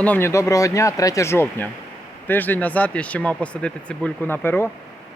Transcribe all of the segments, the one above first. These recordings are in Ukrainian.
Шановні, доброго дня, 3 жовтня. Тиждень назад я ще мав посадити цибульку на перо,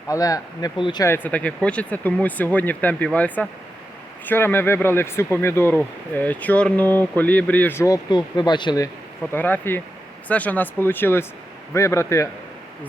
але не виходить так, як хочеться, тому сьогодні в темпі вальса. Вчора ми вибрали всю помідору е, чорну, колібрі, жовту. Ви бачили фотографії. Все, що в нас вийшло вибрати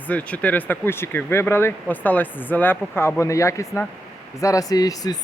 з 400 кущиків, вибрали. Осталась зелепуха або неякісна. Зараз я її всі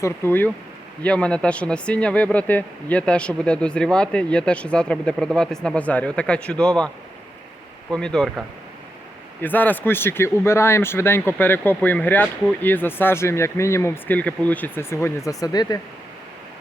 сортую. Є в мене те, що насіння вибрати, є те, що буде дозрівати, є те, що завтра буде продаватись на базарі. Отака чудова помідорка. І зараз кущики убираємо, швиденько перекопуємо грядку і засаджуємо як мінімум, скільки вийде сьогодні засадити.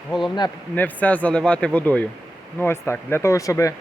Головне не все заливати водою. Ну ось так. Для того, щоб е,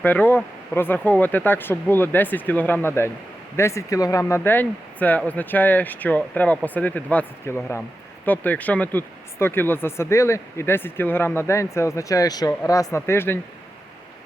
перо розраховувати так, щоб було 10 кг на день. 10 кг на день це означає, що треба посадити 20 кг. Тобто, якщо ми тут 100 кг засадили і 10 кг на день, це означає, що раз на тиждень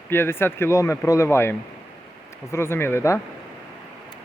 50 кг ми проливаємо. Зрозуміли, так? Да?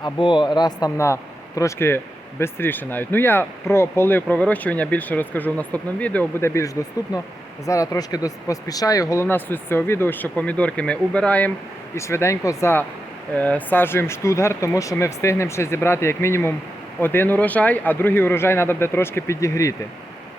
Або раз там на трошки швидше навіть. Ну я про полив про вирощування більше розкажу в наступному відео, буде більш доступно. Зараз трошки поспішаю. Головна суть цього відео, що помідорки ми убираємо і швиденько засаджуємо штутгар, тому що ми встигнемо ще зібрати як мінімум один урожай, а другий урожай треба буде трошки підігріти.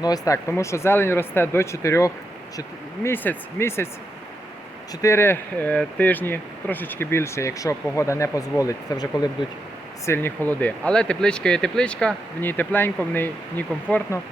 Ну ось так, тому що зелень росте до 4 місяць, місяць 4 е, тижні, трошечки більше, якщо погода не дозволить. Це вже коли будуть сильні холоди. Але тепличка є тепличка, в ній тепленько, в ній, в ній комфортно.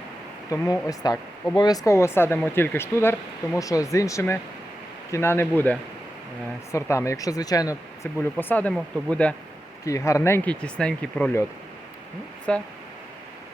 Тому ось так. Обов'язково садимо тільки штудар, тому що з іншими кіна не буде е, сортами. Якщо, звичайно, цибулю посадимо, то буде такий гарненький, тісненький прольот. Ну, все.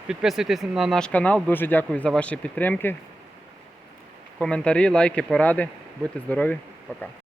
Підписуйтесь на наш канал. Дуже дякую за ваші підтримки. Коментарі, лайки, поради. Будьте здорові. Пока.